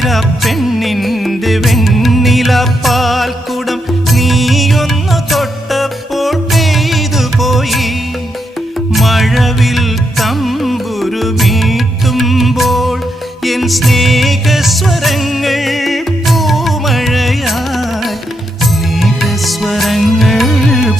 ആതിര പെണ്ണിന്റെ വെണ്ണില പാൽക്കുടം നീയൊന്നു തൊട്ടപ്പോൾ പെയ്തു പോയി. മഴവിൽ തമ്പുരു മീട്ടുമ്പോൾ എൻ സ്നേഹസ്വരങ്ങൾ പൂമഴയായി. സ്നേഹസ്വരങ്ങൾ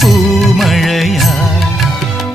പൂമഴയായി.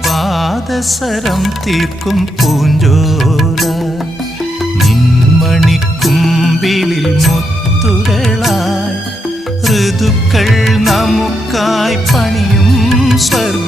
പാദസരം തീർക്കും പൂഞ്ചോല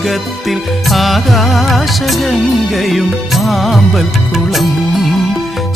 സ്വർഗത്തിൽ ആകാശഗംഗയും ആമ്പൽക്കുളം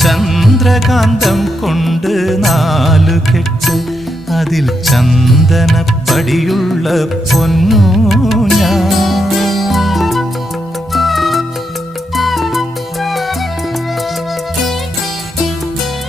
ചന്ദ്രകാന്തം കൊണ്ട് നാലു കെട്ട് അതിൽ ചന്ദനപ്പടിയുള്ള പൊന്നൂ